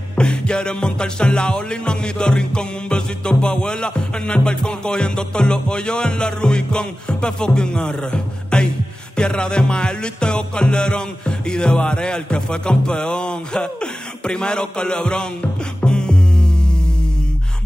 Quieren montarse en la ola y no han ido a rincón. Un besito pa' abuela en el balcón cogiendo todos los hoyos en la Rubicon. P fucking R, ey. Tierra de Maelo y Teo Calderón y de Barea el que fue campeón. Primero. Mm.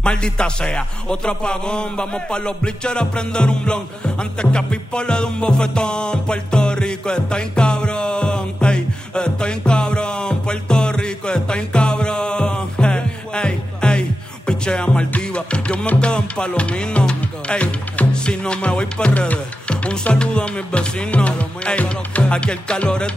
Maldita sea, otro apagón. Vamos para los bleachers a prender un blon. Antes que a Pipo le dé un bofetón. Puerto Rico está bien cabrón. Ey, está bien cabrón. Puerto Rico está bien cabrón. Ey, ey, ey. Pichea Maldiva. Yo me quedo en Palomino. Ey, si no me voy para redes. Un saludo a mis vecinos. Ey, aquí el calor es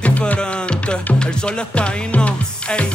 diferente. El sol está ahí, no. Ey,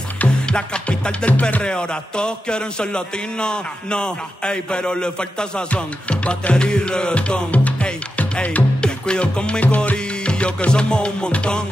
la capital del perreo. Ahora todos quieren ser latinos. No, ey, pero le falta sazón. Batería y reggaetón. Ey, ey, cuido con mi corillo que somos un montón.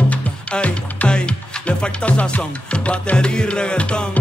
Ey, ey, le falta sazón. Batería y reggaetón.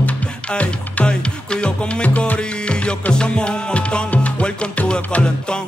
Ey, ey, cuido con mi corillo que somos un montón. Welcome to the calentón.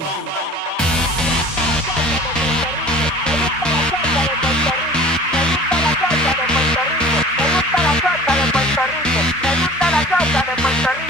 Yo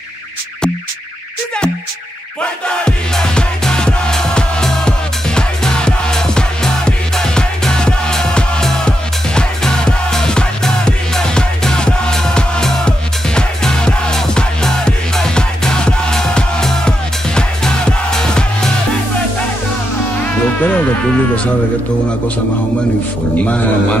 que esto es una cosa más o menos informal.